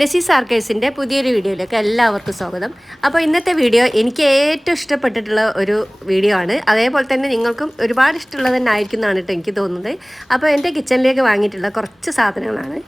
നസീസ് ആർക്കേഴ്സിന്റെ പുതിയൊരു വീഡിയോയിലേക്ക് എല്ലാവർക്കും സ്വാഗതം. അപ്പോൾ ഇന്നത്തെ വീഡിയോ എനിക്ക് ഏറ്റവും ഇഷ്ടപ്പെട്ടിട്ടുള്ള ഒരു വീഡിയോ ആണ്. അതേപോലെ തന്നെ നിങ്ങൾക്കും ഒരുപാട് ഇഷ്ടമുള്ളത് തന്നെ ആയിരിക്കുന്നതാണ് കേട്ടോ എനിക്ക് തോന്നുന്നത്. അപ്പോൾ എന്റെ കിച്ചണിലേക്ക് വാങ്ങിയിട്ടുള്ള കുറച്ച് സാധനങ്ങളാണ്.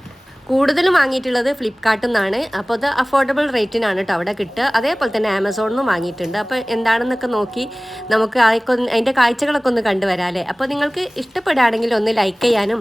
കൂടുതലും വാങ്ങിയിട്ടുള്ളത് ഫ്ലിപ്കാർട്ടിൽ നിന്നാണ്. അപ്പോൾ അത് അഫോർഡബിൾ റേറ്റിനാണ് കേട്ടോ അവിടെ കിട്ടുക. അതേപോലെ തന്നെ ആമസോണിൽ നിന്നും വാങ്ങിയിട്ടുണ്ട്. അപ്പോൾ എന്താണെന്നൊക്കെ നോക്കി നമുക്ക് അതിന്റെ കാഴ്ചകളൊക്കെ ഒന്ന് കണ്ടുവരാമല്ലേ അപ്പോൾ നിങ്ങൾക്ക് ഇഷ്ടപ്പെടുകയാണെങ്കിൽ ഒന്ന് ലൈക്ക് ചെയ്യാനും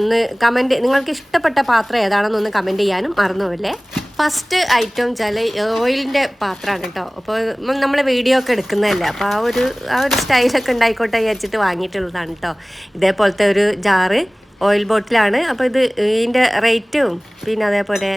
ഒന്ന് കമന്റ് നിങ്ങൾക്ക് ഇഷ്ടപ്പെട്ട പാത്രം ഏതാണെന്ന് ഒന്ന് കമന്റ് ചെയ്യാനും മറന്നുപോല്ലേ ഫസ്റ്റ് ഐറ്റം വെച്ചാൽ ഓയിലിന്റെ പാത്രമാണ് കേട്ടോ അപ്പോൾ നമ്മൾ വീഡിയോ ഒക്കെ എടുക്കുന്നതല്ലേ? അപ്പോൾ ആ ഒരു ആ ഒരു സ്റ്റൈലൊക്കെ ഉണ്ടായിക്കോട്ടെ വിചാരിച്ചിട്ട് വാങ്ങിയിട്ടുള്ളതാണ് കേട്ടോ ഇതേപോലത്തെ ഒരു ജാറ് ഓയിൽ ബോട്ടിലാണ് അപ്പോൾ ഇത് ഇതിന്റെ റേറ്റും പിന്നെ അതേപോലെ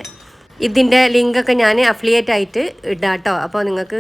ഇതിന്റെ ലിങ്കൊക്കെ ഞാൻ അഫിലിയേറ്റ് ആയിട്ട് ഇടാം കേട്ടോ അപ്പോൾ നിങ്ങൾക്ക്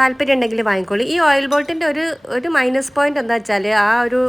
താല്പര്യം ഉണ്ടെങ്കിൽ വാങ്ങിക്കോളൂ. ഈ ഓയിൽ ബോട്ടിന്റെ ഒരു ഒരു മൈനസ് പോയിന്റ് എന്താ വെച്ചാൽ ആ ഒരു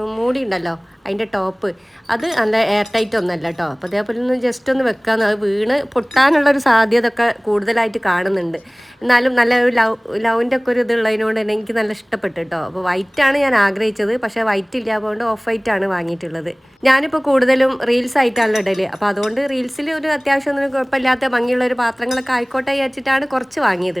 മൂടി ഉണ്ടല്ലോ അതിന്റെ ടോപ്പ് അത് നല്ല എയർ ടൈറ്റ് ഒന്നല്ല കേട്ടോ അപ്പോൾ അതേപോലെ ഒന്ന് ജസ്റ്റ് ഒന്ന് വെക്കാമെന്ന് അത് വീണ് പൊട്ടാനുള്ളൊരു സാധ്യത ഒക്കെ കൂടുതലായിട്ട് കാണുന്നുണ്ട്. എന്നാലും നല്ല ഒരു ലവ് ലവിന്റെ ഒക്കെ ഒരു ഇതുള്ളതിനോട് തന്നെ എനിക്ക് നല്ല ഇഷ്ടപ്പെട്ടു കേട്ടോ അപ്പോൾ വൈറ്റാണ് ഞാൻ ആഗ്രഹിച്ചത്. പക്ഷേ വൈറ്റ് ഇല്ലാത്തതുകൊണ്ട് ഓഫ് വൈറ്റാണ് വാങ്ങിയിട്ടുള്ളത്. ഞാനിപ്പോൾ കൂടുതലും റീൽസ് ആയിട്ടാണല്ലോ ഇടൽ. അപ്പോൾ അതുകൊണ്ട് റീൽസിൽ ഒരു അത്യാവശ്യം ഒന്നും കുഴപ്പമില്ലാത്ത ഭംഗിയുള്ള ഒരു പാത്രങ്ങളൊക്കെ ആയിക്കോട്ടെ വിചാരിച്ചിട്ടാണ് കുറച്ച് വാങ്ങിയത്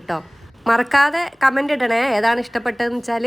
കേട്ടോ മറക്കാതെ കമന്റ് ഇടണേ. ഏതാണ് ഇഷ്ടപ്പെട്ടതെന്ന് വെച്ചാൽ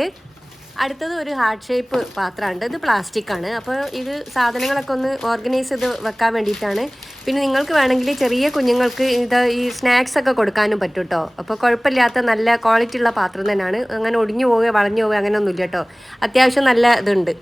അടുത്തത് ഒരു ഹാർഡ് ഷേപ്പ് പാത്രമുണ്ട് ഇത് പ്ലാസ്റ്റിക് ആണ്. അപ്പോൾ ഇത് സാധനങ്ങളൊക്കെ ഒന്ന് ഓർഗനൈസ് ചെയ്ത് വെക്കാൻ വേണ്ടിയിട്ടാണ്. പിന്നെ നിങ്ങൾക്ക് വേണമെങ്കിൽ ചെറിയ കുഞ്ഞുങ്ങൾക്ക് ഇത് ഈ സ്നാക്സ് ഒക്കെ കൊടുക്കാനും പറ്റും കേട്ടോ അപ്പോൾ കുഴപ്പമില്ലാത്ത നല്ല ക്വാളിറ്റി ഉള്ള പാത്രം തന്നെയാണ്. അങ്ങനെ ഒടിഞ്ഞു പോവുക വളഞ്ഞു പോവുക അങ്ങനെ ഒന്നുമില്ല കേട്ടോ അത്യാവശ്യം നല്ല ഇതുണ്ട്.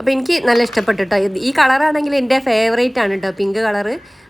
അപ്പോൾ എനിക്ക് നല്ല ഇഷ്ടപ്പെട്ടു കേട്ടോ ഈ കളറാണെങ്കിൽ എന്റെ ഫേവറേറ്റ് ആണ് കേട്ടോ പിങ്ക് കളർ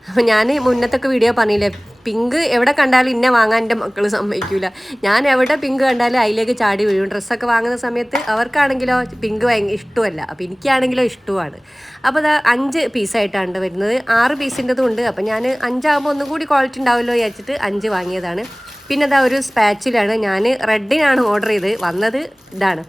അപ്പോൾ ഞാൻ മുന്നത്തൊക്കെ വീഡിയോ പറഞ്ഞില്ലേ പിങ്ക് എവിടെ കണ്ടാലും ഇന്നെ വാങ്ങാൻ എന്റെ മക്കൾ സമ്മതിക്കൂല. ഞാൻ എവിടെ പിങ്ക് കണ്ടാലും അതിലേക്ക് ചാടി വീഴും. ഡ്രസ്സൊക്കെ വാങ്ങുന്ന സമയത്ത് അവർക്കാണെങ്കിലോ പിങ്ക് ഭയങ്കര ഇഷ്ടമല്ല. അപ്പോൾ എനിക്കാണെങ്കിലോ ഇഷ്ടമാണ്. അപ്പോൾ അത് അഞ്ച് പീസായിട്ടാണ് വരുന്നത്. ആറ് പീസിന്റെതും ഉണ്ട്. അപ്പോൾ ഞാൻ അഞ്ചാകുമ്പോൾ ഒന്നും കൂടി ക്വാളിറ്റി ഉണ്ടാവുമല്ലോ വിചാരിച്ചിട്ട് അഞ്ച് വാങ്ങിയതാണ്. പിന്നെ അതാ ഒരു സ്പാച്ചിലാണ് ഞാൻ റെഡിനാണ് ഓർഡർ ചെയ്ത് വന്നത്. ഇതാണ്.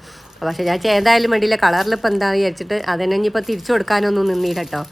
പക്ഷേ ഞാൻ ഏതായാലും വേണ്ടിയില്ല കളറിൽ ഇപ്പം എന്താ വിചാരിച്ചിട്ട് അതിനെ ഇനിയിപ്പോൾ തിരിച്ചു കൊടുക്കാനൊന്നും നിന്നില്ല കേട്ടോ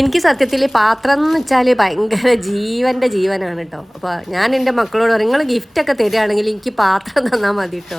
എനിക്ക് സത്യത്തിൽ പാത്രം എന്ന് വെച്ചാൽ ഭയങ്കര ജീവന്റെ ജീവനാണ് കേട്ടോ അപ്പോൾ ഞാൻ എന്റെ മക്കളോട് പറയും നിങ്ങൾ ഗിഫ്റ്റൊക്കെ തരികയാണെങ്കിൽ എനിക്ക് പാത്രം തന്നാൽ മതി കേട്ടോ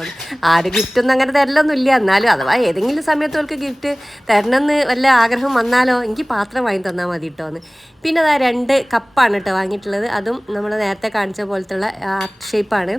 ആരും ഗിഫ്റ്റൊന്നും അങ്ങനെ തരലൊന്നുമില്ല എന്നാലും അഥവാ ഏതെങ്കിലും സമയത്ത് അവർക്ക് ഗിഫ്റ്റ് തരണമെന്ന് വല്ല ആഗ്രഹം വന്നാലോ എനിക്ക് പാത്രം വാങ്ങി തന്നാൽ മതി കേട്ടോ എന്ന്. പിന്നെ അതാ രണ്ട് കപ്പാണ് കേട്ടോ വാങ്ങിയിട്ടുള്ളത്. അതും നമ്മൾ നേരത്തെ കാണിച്ച പോലത്തുള്ള ആർട്ട് ഷേപ്പാണ്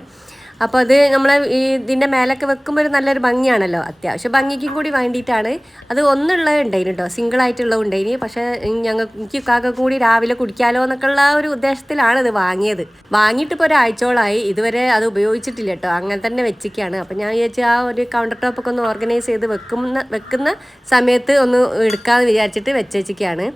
അപ്പോൾ അത് നമ്മളെ ഈ ഇതിന്റെ മേലൊക്കെ വെക്കുമ്പോൾ ഒരു നല്ലൊരു ഭംഗിയാണല്ലോ അത്യാവശ്യം ഭംഗിക്കും കൂടി വേണ്ടിയിട്ടാണ്. അത് ഒന്നുള്ളത് ഉണ്ടായിരുന്നു കേട്ടോ സിംഗിൾ ആയിട്ടുള്ളത് ഉണ്ടായിന്. പക്ഷേ ഞങ്ങൾ എനിക്ക് കാക്ക കൂടി രാവിലെ കുടിക്കാലോ എന്നൊക്കെയുള്ള ഒരു ഉദ്ദേശത്തിലാണ് ഇത് വാങ്ങിയത്. വാങ്ങിയിട്ട് ഇപ്പോൾ ഒരാഴ്ചയോളമായി ഇതുവരെ അത് ഉപയോഗിച്ചിട്ടില്ല കേട്ടോ അങ്ങനെ തന്നെ വെച്ചിരിക്കുകയാണ് അപ്പോൾ ഞാൻ വിചാരിച്ചു ആ ഒരു കൗണ്ടർ ടോപ്പൊക്കെ ഒന്ന് ഓർഗനൈസ് ചെയ്ത് വെക്കുന്ന വെക്കുന്ന സമയത്ത് ഒന്ന് എടുക്കാമെന്ന് വിചാരിച്ചിട്ട് വെച്ചേച്ചിരിക്കുകയാണ്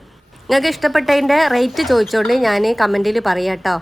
നിങ്ങൾക്ക് ഇഷ്ടപ്പെട്ടതിന്റെ റേറ്റ് ചോദിച്ചുകൊണ്ട് ഞാൻ കമന്റിൽ പറയാം കേട്ടോ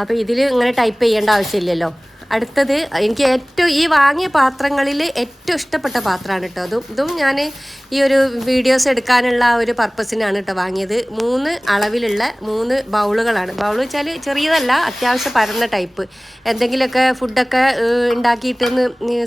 അപ്പോൾ ഇതിൽ ഇങ്ങനെ ടൈപ്പ് ചെയ്യേണ്ട ആവശ്യമില്ലല്ലോ. അടുത്തത് എനിക്ക് ഏറ്റവും ഈ വാങ്ങിയ പാത്രങ്ങളിൽ ഏറ്റവും ഇഷ്ടപ്പെട്ട പാത്രമാണ് കേട്ടോ അതും ഇതും ഞാൻ ഈ ഒരു വീഡിയോസ് എടുക്കാനുള്ള ഒരു പർപ്പസിനാണ് കേട്ടോ വാങ്ങിയത്. മൂന്ന് അളവിലുള്ള മൂന്ന് ബൗളുകളാണ്. ബൗൾ വെച്ചാൽ ചെറിയതല്ല അത്യാവശ്യം പരന്ന ടൈപ്പ്. എന്തെങ്കിലുമൊക്കെ ഫുഡൊക്കെ ഉണ്ടാക്കിയിട്ടൊന്ന്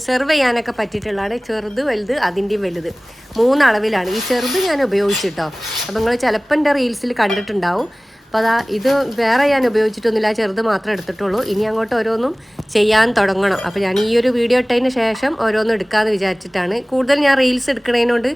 സെർവ് ചെയ്യാനൊക്കെ പറ്റിയിട്ടുള്ളതാണ്. ചെറുത് വലുത് അതിന്റെയും വലുത്. മൂന്ന് അളവിലാണ് ഈ ചെറുത് ഞാൻ ഉപയോഗിച്ചിട്ടോ അപ്പോൾ നിങ്ങൾ ചിലപ്പോൾ എന്റെ റീൽസിൽ കണ്ടിട്ടുണ്ടാവും. അപ്പോൾ അതാ ഇത് വേറെ ഞാൻ ഉപയോഗിച്ചിട്ടൊന്നുമില്ല ചെറുത് മാത്രമേ എടുത്തിട്ടുള്ളൂ. ഇനി അങ്ങോട്ട് ഓരോന്നും ചെയ്യാൻ തുടങ്ങണം. അപ്പോൾ ഞാൻ ഈ ഒരു വീഡിയോ ഇട്ടതിന് ശേഷം ഓരോന്നും എടുക്കാമെന്ന് വിചാരിച്ചിട്ടാണ്. കൂടുതൽ ഞാൻ റീൽസ് എടുക്കണതിനോട്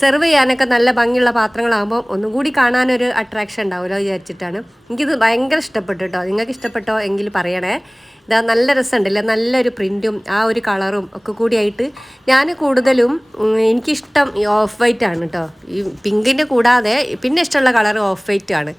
സെർവ് ചെയ്യാനൊക്കെ നല്ല ഭംഗിയുള്ള പാത്രങ്ങളാകുമ്പോൾ ഒന്നും കൂടി കാണാനൊരു അട്രാക്ഷൻ ഉണ്ടാവുമല്ലോ വിചാരിച്ചിട്ടാണ്. എനിക്കിത് ഭയങ്കര ഇഷ്ടപ്പെട്ടു കേട്ടോ. നിങ്ങൾക്ക് ഇഷ്ടപ്പെട്ടോ എങ്കിൽ പറയണേ. ഇതാ നല്ല രസമുണ്ടല്ലേ? നല്ലൊരു പ്രിന്റും ആ ഒരു കളറും ഒക്കെ കൂടിയായിട്ട് ഞാൻ കൂടുതലും എനിക്കിഷ്ടം ഓഫ് വൈറ്റ് ആണ് കേട്ടോ ഈ പിങ്കിന്റെ കൂടാതെ പിന്നെ ഇഷ്ടമുള്ള കളർ ഓഫ് വൈറ്റ് ആണ്.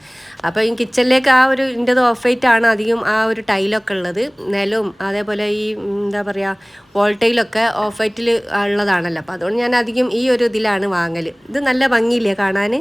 അപ്പോൾ ഈ കിച്ചണിലേക്ക് ആ ഒരു ഇന്റെത് ഓഫ് വൈറ്റ് ആണ് അധികം ആ ഒരു ടൈലൊക്കെ ഉള്ളത്. നിലവും അതേപോലെ ഈ എന്താ പറയുക വോൾട്ടൈലൊക്കെ ഓഫ് വൈറ്റിൽ ഉള്ളതാണല്ലോ. അപ്പോൾ അതുകൊണ്ട് ഞാൻ അധികം ഈ ഒരു ഇതിലാണ് വാങ്ങൽ ഇത് നല്ല ഭംഗിയില്ലേ കാണാൻ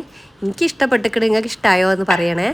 എനിക്ക് ഇഷ്ടപ്പെട്ടിട്ട് നിങ്ങൾക്ക് ഇഷ്ടമായോ എന്ന് പറയണേ.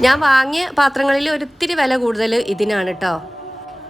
ഞാൻ വാങ്ങിയ പാത്രങ്ങളിൽ ഒരിത്തിരി വില കൂടുതൽ ഇതിനാണ് കേട്ടോ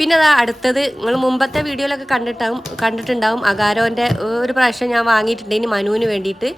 പിന്നെ അതാ അടുത്തത് നിങ്ങൾ മുമ്പത്തെ വീഡിയോയിലൊക്കെ കണ്ടിട്ടാവും കണ്ടിട്ടുണ്ടാവും. അകാരോന്റെ ഒരു പ്രാവശ്യം ഞാൻ വാങ്ങിയിട്ടുണ്ട്. ഇനി മനുവിന് വേണ്ടിയിട്ട്.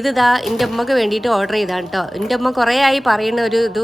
ഇത് ഇതാ എന്റെ അമ്മയ്ക്ക് വേണ്ടിയിട്ട് ഓർഡർ ചെയ്താണ് കേട്ടോ എന്റെ അമ്മ കുറേ ആയി പറയുന്ന ഒരു ഇത്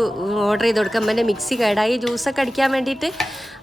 ഓർഡർ ചെയ്ത് കൊടുക്കാം അമ്മേന്റെ മിക്സി കേടായി. ജ്യൂസൊക്കെ അടിക്കാൻ വേണ്ടിയിട്ട്.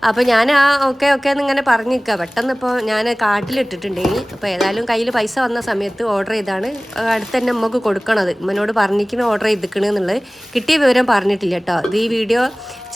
അപ്പോൾ ഞാൻ ആ ഓക്കെ ഓക്കെ എന്നിങ്ങനെ പറഞ്ഞു നിൽക്കുക പെട്ടെന്ന് ഇപ്പോൾ ഞാൻ കാട്ടിലിട്ടിട്ടുണ്ടെങ്കിൽ അപ്പോൾ ഏതായാലും കയ്യിൽ പൈസ വന്ന സമയത്ത് ഓർഡർ ചെയ്താണ്. അടുത്ത് തന്നെ അമ്മയ്ക്ക് കൊടുക്കണത്. ഉമ്മനോട് പറഞ്ഞിരിക്കണ ഓർഡർ ചെയ്തിക്കണെന്നുള്ളത് കിട്ടിയ വിവരം പറഞ്ഞിട്ടില്ല കേട്ടോ ഇത് ഈ വീഡിയോ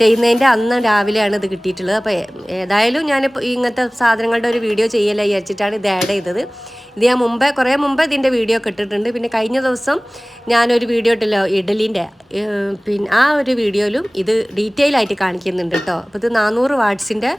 ചെയ്യുന്നതിന്റെ അന്ന് രാവിലെയാണ് ഇത് കിട്ടിയിട്ടുള്ളത്. അപ്പോൾ ഏതായാലും ഞാനിപ്പോൾ ഇങ്ങനത്തെ സാധനങ്ങളുടെ ഒരു വീഡിയോ ചെയ്യല വിചാരിച്ചിട്ടാണ് ഇത് ആഡ് ചെയ്തത്. ഇത് ഞാൻ മുമ്പേ കുറേ മുമ്പ് ഇതിന്റെ വീഡിയോ ഒക്കെ ഇട്ടിട്ടുണ്ട്. പിന്നെ കഴിഞ്ഞ ദിവസം ഞാനൊരു വീഡിയോ ഇട്ടല്ലോ ഇഡലിന്റെ പിന്നെ ആ ഒരു വീഡിയോയിലും ഇത് ഡീറ്റെയിൽ ആയിട്ട് കാണിക്കുന്നുണ്ട് കേട്ടോ അപ്പോൾ ഇത് നാനൂറ് വാട്ട്സിന്റെ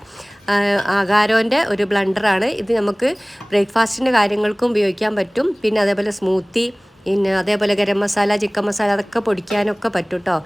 അകാരോന്റെ ഒരു ബ്ലണ്ടറാണ് ഇത് നമുക്ക് ബ്രേക്ക്ഫാസ്റ്റിന്റെ കാര്യങ്ങൾക്കും ഉപയോഗിക്കാൻ പറ്റും. പിന്നെ അതേപോലെ സ്മൂത്തി പിന്നെ അതേപോലെ ഗരം മസാല ചിക്കൻ മസാല അതൊക്കെ പൊടിക്കാനൊക്കെ പറ്റും കേട്ടോ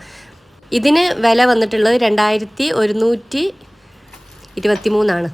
ഇതിന് വില വന്നിട്ടുള്ളത് രണ്ടായിരത്തി ഒരുന്നൂറ്റി ഇരുപത്തി മൂന്നാണ്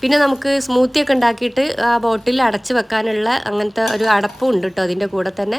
പിന്നെ നമുക്ക് സ്മൂത്തി ഒക്കെ ഉണ്ടാക്കിയിട്ട് ആ ബോട്ടിൽ അടച്ചു വെക്കാനുള്ള അങ്ങനത്തെ ഒരു അടപ്പും ഉണ്ട് കേട്ടോ അതിന്റെ കൂടെ തന്നെ.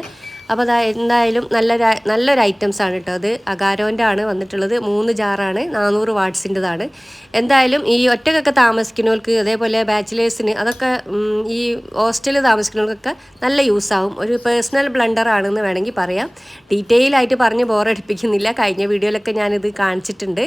അപ്പോൾ അതാ എന്തായാലും നല്ലൊരു നല്ലൊരു ഐറ്റംസ് ആണ് കേട്ടോ അത്. അകാരോന്റെ ആണ് വന്നിട്ടുള്ളത്. മൂന്ന് ജാറാണ്. നാനൂറ് വാട്ട്സിന്റെതാണ്. എന്തായാലും ഈ ഒറ്റക്കൊക്കെ താമസിക്കുന്നവർക്ക് അതേപോലെ ബാച്ചിലേഴ്സിന് അതൊക്കെ ഈ ഹോസ്റ്റലിൽ താമസിക്കുന്നവർക്കൊക്കെ നല്ല യൂസാവും ഒരു പേഴ്സണൽ ബ്ലണ്ടർ ആണെന്ന് വേണമെങ്കിൽ പറയാം. ഡീറ്റെയിൽ ആയിട്ട് പറഞ്ഞ് ബോറടിപ്പിക്കുന്നില്ല കഴിഞ്ഞ വീഡിയോയിലൊക്കെ ഞാനിത് കാണിച്ചിട്ടുണ്ട്.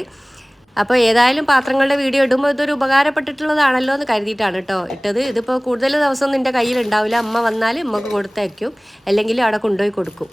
അപ്പോൾ ഏതായാലും പാത്രങ്ങളുടെ വീഡിയോ ഇടുമ്പോൾ ഇതൊരു ഉപകാരപ്പെട്ടിട്ടുള്ളതാണല്ലോ എന്ന് കരുതിയിട്ടാണ് കേട്ടോ ഇട്ടത്. ഇതിപ്പോൾ കൂടുതൽ ദിവസം നിന്റെ കയ്യിൽ ഉണ്ടാവില്ല. അമ്മ വന്നാൽ അമ്മയ്ക്ക് കൊടുത്തയക്കും. അല്ലെങ്കിൽ അവിടെ കൊണ്ടുപോയി കൊടുക്കും.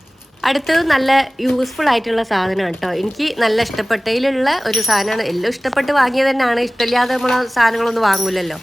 അടുത്തത് നല്ല യൂസ്ഫുൾ ആയിട്ടുള്ള സാധനമാണ് കേട്ടോ. എനിക്ക് നല്ല ഇഷ്ടപ്പെട്ടതിലുള്ള ഒരു സാധനമാണ്. എല്ലാം ഇഷ്ടപ്പെട്ട് വാങ്ങിയത് തന്നെയാണ്. ഇഷ്ടമില്ലാതെ നമ്മൾ സാധനങ്ങളൊന്നും വാങ്ങൂലല്ലോ.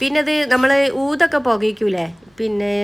പിന്നെ അത് നമ്മൾ ഊതൊക്കെ പുകയ്ക്കൂലേ? പിന്നെ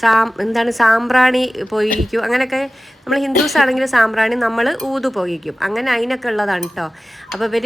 സാം എന്താണ് സാമ്പ്രാണി പോയിരിക്കും. അങ്ങനെയൊക്കെ നമ്മൾ ഹിന്ദുസ് ആണെങ്കിൽ സാമ്പ്രാണി നമ്മൾ ഊതു പുകയ്ക്കും അങ്ങനെ അതിനൊക്കെ ഉള്ളതാണ് കേട്ടോ അപ്പോൾ ഇവർ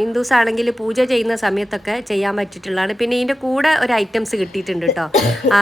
ഹിന്ദുസ് ആണെങ്കിൽ പൂജ ചെയ്യുന്ന സമയത്തൊക്കെ ചെയ്യാൻ പറ്റിയിട്ടുള്ളതാണ്. പിന്നെ ഇതിന്റെ കൂടെ ഒരു ഐറ്റംസ് കിട്ടിയിട്ടുണ്ട് കേട്ടോ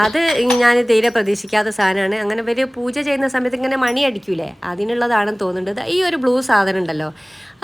അത് ഞാൻ തീരെ പ്രതീക്ഷിക്കാത്ത സാധനമാണ്. അങ്ങനെ ഇവർ പൂജ ചെയ്യുന്ന സമയത്ത് ഇങ്ങനെ മണി അടിക്കൂലേ? അതിനുള്ളതാണെന്ന് തോന്നുന്നുണ്ട്. ഈ ഒരു ബ്ലൂ സാധനം ഉണ്ടല്ലോ.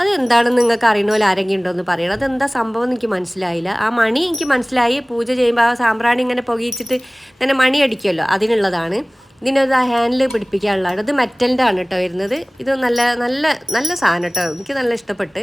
അത് എന്താണെന്ന് നിങ്ങൾക്ക് അറിയണ പോലെ ആരെങ്കിലും ഉണ്ടോ എന്ന് പറയണം. അതെന്താ സംഭവം എനിക്ക് മനസ്സിലായില്ല. ആ മണി എനിക്ക് മനസ്സിലായി. പൂജ ചെയ്യുമ്പോൾ ആ സാമ്പ്രാണി ഇങ്ങനെ പുകയിച്ചിട്ട് ഇങ്ങനെ മണി അടിക്കുമല്ലോ അതിനുള്ളതാണ് ഇതിനൊരു ഹാൻഡിൽ പിടിപ്പിക്കാനുള്ളതാണ് ഇത് മെറ്റലിന്റെ ആണ് കേട്ടോ വരുന്നത്. ഇത് നല്ല നല്ല നല്ല സാധനം കേട്ടോ. എനിക്ക് നല്ല ഇഷ്ടപ്പെട്ട്.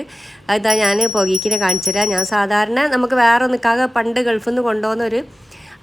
ഇതാ ഞാൻ പുകയ്ക്കിനെ കാണിച്ചുതരാം ഞാൻ സാധാരണ നമുക്ക് വേറെ നിൽക്കാതെ പണ്ട് ഗൾഫിൽ നിന്ന് കൊണ്ടുപോകുന്നൊരു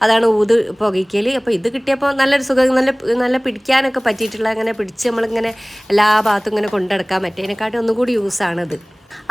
അതാണ് ഊത് പുകയ്ക്കൽ അപ്പോൾ ഇത് കിട്ടിയപ്പോൾ നല്ലൊരു സുഖം. നല്ല നല്ല പിടിക്കാനൊക്കെ പറ്റിയിട്ടുള്ള അങ്ങനെ പിടിച്ച് നമ്മളിങ്ങനെ എല്ലാ ഭാഗത്തും ഇങ്ങനെ കൊണ്ടെടുക്കാൻ പറ്റും അതിനെക്കാട്ടും ഒന്നും കൂടി യൂസാണിത്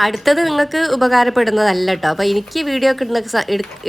അടുത്തത് നിങ്ങൾക്ക് ഉപകാരപ്പെടുന്നതല്ല കേട്ടോ. അപ്പോൾ എനിക്ക് വീഡിയോ ഒക്കെ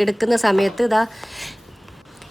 എടുക്കുന്ന സമയത്ത് ഇതാ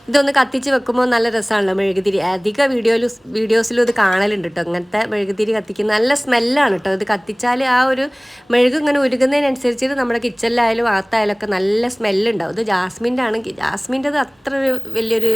ഇതൊന്ന് കത്തിച്ച് വെക്കുമ്പോൾ നല്ല രസമാണല്ലോ മെഴുകുതിരി. അധിക വീഡിയോയിലും വീഡിയോസിലും ഇത് കാണലുണ്ട് കേട്ടോ അങ്ങനത്തെ മെഴുകുതിരി കത്തിക്കുന്ന നല്ല സ്മെല്ലാണ് കേട്ടോ ഇത് കത്തിച്ചാൽ ആ ഒരു മെഴുക് ഇങ്ങനെ ഉരുകുന്നതിനനുസരിച്ചിട്ട് നമ്മുടെ കിച്ചണിലായാലും അകത്തായാലും ഒക്കെ നല്ല സ്മെല്ലുണ്ടാവും ഇത് ജാസ്മിന്റെ ആണെങ്കിൽ ജാസ്മിന്റെത് അത്ര വലിയൊരു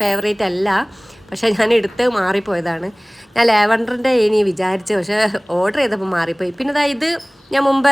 ഫേവറേറ്റ് അല്ല. പക്ഷേ ഞാൻ എടുത്ത് മാറിപ്പോയതാണ്. ഞാൻ ലാവൻഡറിന്റെ ഇനി വിചാരിച്ചു പക്ഷേ ഓർഡർ ചെയ്തപ്പോൾ മാറിപ്പോയി. പിന്നെ ഇതാ ഇത് ഞാൻ മുമ്പ്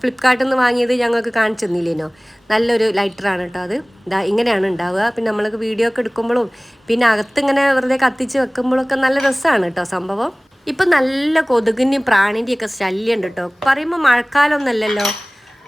ഫ്ലിപ്കാർട്ടിൽ നിന്ന് വാങ്ങിയത് ഞങ്ങൾക്ക് കാണിച്ചു തന്നില്ലേനോ? നല്ലൊരു ലൈറ്ററാണ് കേട്ടോ അത്. ഇതാ ഇങ്ങനെയാണ് ഉണ്ടാവുക. പിന്നെ നമ്മൾക്ക് വീഡിയോ ഒക്കെ എടുക്കുമ്പോഴും പിന്നെ അകത്ത് ഇങ്ങനെ വെറുതെ കത്തിച്ച് വെക്കുമ്പോഴൊക്കെ നല്ല രസമാണ് കേട്ടോ സംഭവം. ഇപ്പം നല്ല കൊതുകിന്റെയും പ്രാണിന്റെയും ഒക്കെ ശല്യം ഉണ്ട് കേട്ടോ. പറയുമ്പോൾ മഴക്കാലമൊന്നുമല്ലല്ലോ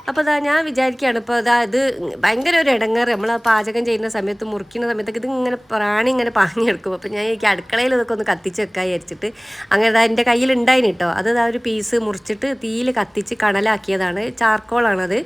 അപ്പോൾ അതാ ഞാൻ വിചാരിക്കുകയാണ് ഇപ്പോൾ അതാ ഇത് ഭയങ്കര ഒരു ഇടങ്ങേറ് നമ്മൾ പാചകം ചെയ്യുന്ന സമയത്ത് മുറിക്കുന്ന സമയത്തൊക്കെ ഇത് ഇങ്ങനെ പ്രാണി ഇങ്ങനെ പാഞ്ഞെടുക്കും അപ്പോൾ ഞാൻ എനിക്ക് അടുക്കളയിൽ ഇതൊക്കെ ഒന്ന് കത്തിച്ച് വെക്കാൻ വിചാരിച്ചിട്ട് അങ്ങനെ അതാ എന്റെ കയ്യിൽ ഉണ്ടായിന് കേട്ടോ അത് ദാ ഒരു പീസ് മുറിച്ചിട്ട് തീയിൽ കത്തിച്ച് കണലാക്കിയതാണ്. ചാർക്കോളാണത്.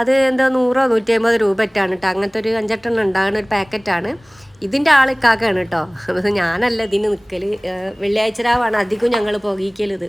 അത് എന്താ നൂറോ നൂറ്റി അമ്പത് രൂപ ഇട്ടാണ് കേട്ടോ അങ്ങനത്തെ ഒരു അഞ്ചെട്ടെണ്ണം ഉണ്ടാകുന്ന ഒരു പാക്കറ്റാണ്. ഇതിന്റെ ആളിക്കാക്കാണ് കേട്ടോ ഞാനല്ല ഇതിന് നിൽക്കൽ വെള്ളിയാഴ്ച രാവാണ് അധികം ഞങ്ങൾ പുകയിക്കൽ ഇത്.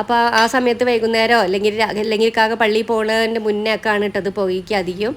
അപ്പോൾ ആ സമയത്ത് വൈകുന്നേരമോ അല്ലെങ്കിൽ അല്ലെങ്കിൽ കാക്ക പള്ളിയിൽ പോകുന്നതിന്റെ മുന്നേ ഒക്കെ ആണ് കേട്ടോ അത് അധികം.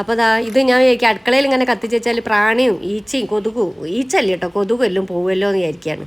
അപ്പോൾ ദാ ഇത് ഞാൻ വിചാരിക്കും അടുക്കളയിൽ ഇങ്ങനെ കത്തിച്ച് വെച്ചാൽ പ്രാണിയും ഈച്ചയും കൊതുകും. ഈച്ചല്ലേ കേട്ടോ കൊതുകും എല്ലാം പോകുമല്ലോ എന്ന് വിചാരിക്കുകയാണ്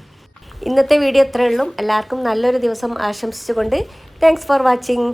ഇന്നത്തെ വീഡിയോ ഇത്രയേ ഉള്ളൂ. എല്ലാവർക്കും നല്ലൊരു ദിവസം ആശംസിച്ചുകൊണ്ട് താങ്ക്സ് ഫോർ വാച്ചിങ്